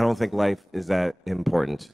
I don't think life is that important.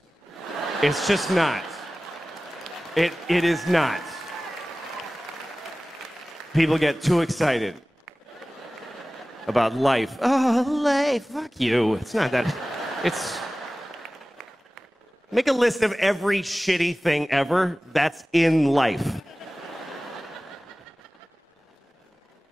It's just not. It, it is not. People get too excited about life. Oh, life. Fuck you. It's not that. It's. Make a list of every shitty thing ever that's in life.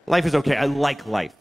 Life is okay. I like life.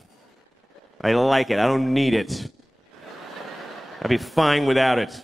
I like it. I don't need it. I'd be fine without it.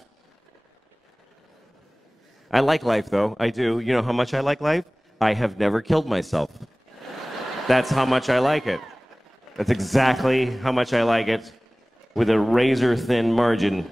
I like life, though. I do. You know how much I like life? I have never killed myself. That's how much I like it. That's exactly how much I like it, with a razor thin margin.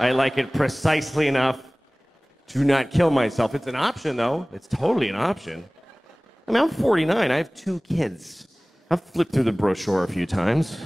I like it precisely enough to not kill myself. It's an option, though. It's totally an option. I mean, I'm 49. I have two kids. I've flipped through the brochure a few times.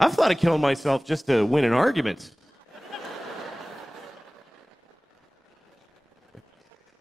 I've thought of killing myself just to win an argument.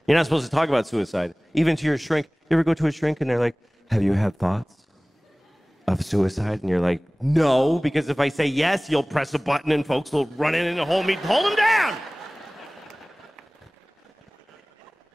You're not supposed to talk about suicide, even to your shrink. You ever go to a shrink and they're like, Have you had thoughts of suicide? And you're like, No, because if I say yes, you'll press a button and folks will run in and hold me, hold them down.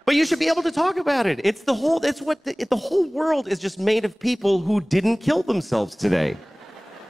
But you should be able to talk about it. It's the whole, it's what the, it, the whole world is just made of people who didn't kill themselves today.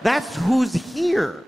That's who's here.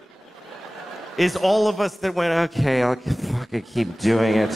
Is all of us that went, okay, I'll fucking keep doing it.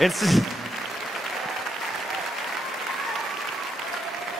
It's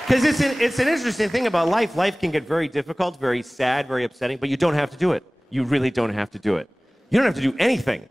because it's an, it's an interesting thing about life. Life can get very difficult, very sad, very upsetting, but you don't have to do it. You really don't have to do it. You don't have to do anything.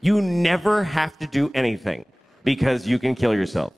You never have to do anything because you can kill yourself.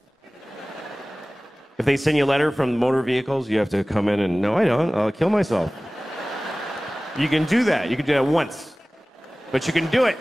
If they send you a letter from motor vehicles, you have to come in and, no, I don't, I'll kill myself. You can do that. You can do that once, but you can do it.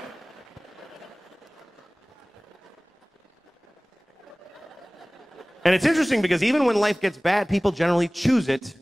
And it's interesting because even when life gets bad, people generally choose it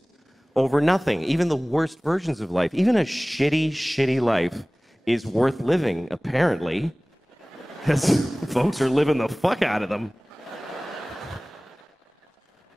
over nothing. Even the worst versions of life, even a shitty, shitty life is worth living, apparently, because folks are living the fuck out of them.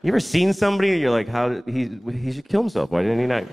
You ever seen somebody you're like, how did he he should kill himself? Why didn't he not?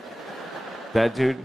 That dude.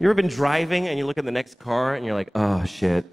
You ever been driving and you look in the next car and you're like, oh shit.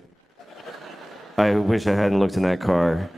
I wish I hadn't looked in that car.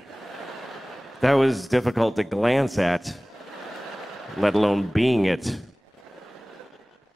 That was difficult to glance at, let alone being it.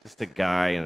Just a guy in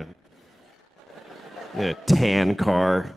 a, in a tan car.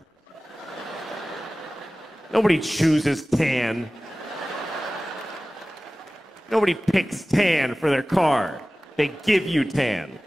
Nobody chooses tan. Nobody picks tan for their car. They give you tan.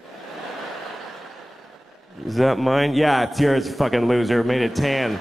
Is that mine? Yeah, it's yours, fucking loser. Made it tan.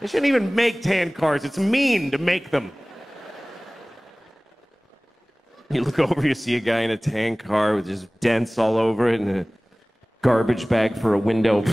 They shouldn't even make tan cars. It's mean to make them. You look over, you see a guy in a tan car with just dents all over it and a garbage bag for a window.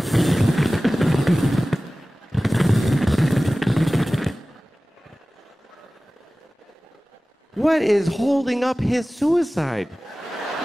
What is holding up his suicide?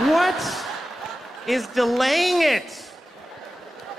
What is delaying it?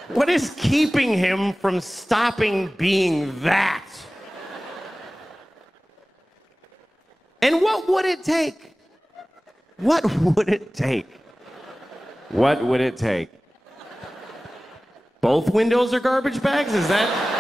What is keeping him from stopping being that? And what would it take? What would it take? What would it take? Both windows are garbage bags? Is that.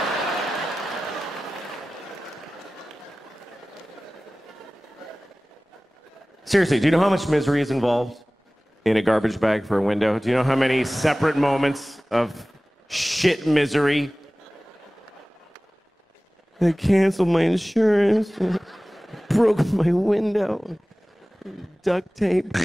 Seriously, do you know how much misery is involved in a garbage bag for a window? Do you know how many separate moments of shit misery? They canceled my insurance, broke my window, duct tape.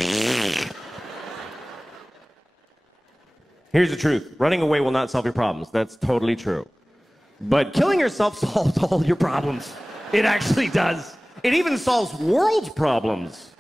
Here's the truth running away will not solve your problems. That's totally true. But killing yourself solves all your problems. It actually does. It even solves world problems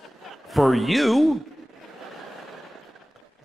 for you.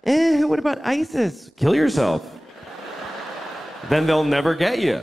Eh, what about ISIS? Kill yourself. then they'll never get you.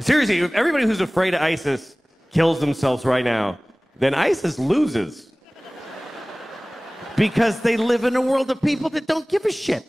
Seriously, if everybody who's afraid of ISIS kills themselves right now, then ISIS loses. Because they live in a world of people that don't give a shit.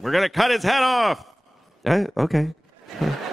We're gonna cut his head off. Uh, okay.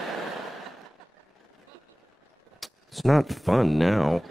It's not fun now.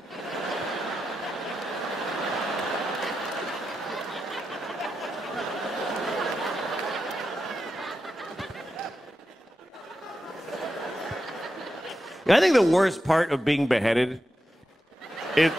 I think the worst part of being beheaded it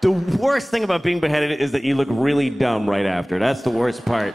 the worst thing about being beheaded is that you look really dumb right after. That's the worst part.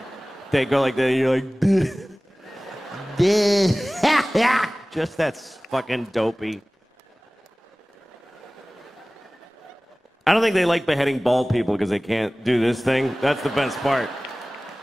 They go like that, and you're like, just that's fucking dopey. I don't think they like beheading bald people because they can't do this thing. That's the best part.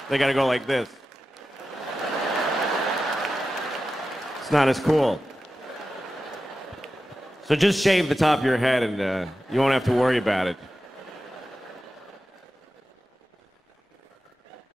They gotta go like this. It's not as cool. So just shave the top of your head and uh, you won't have to worry about it.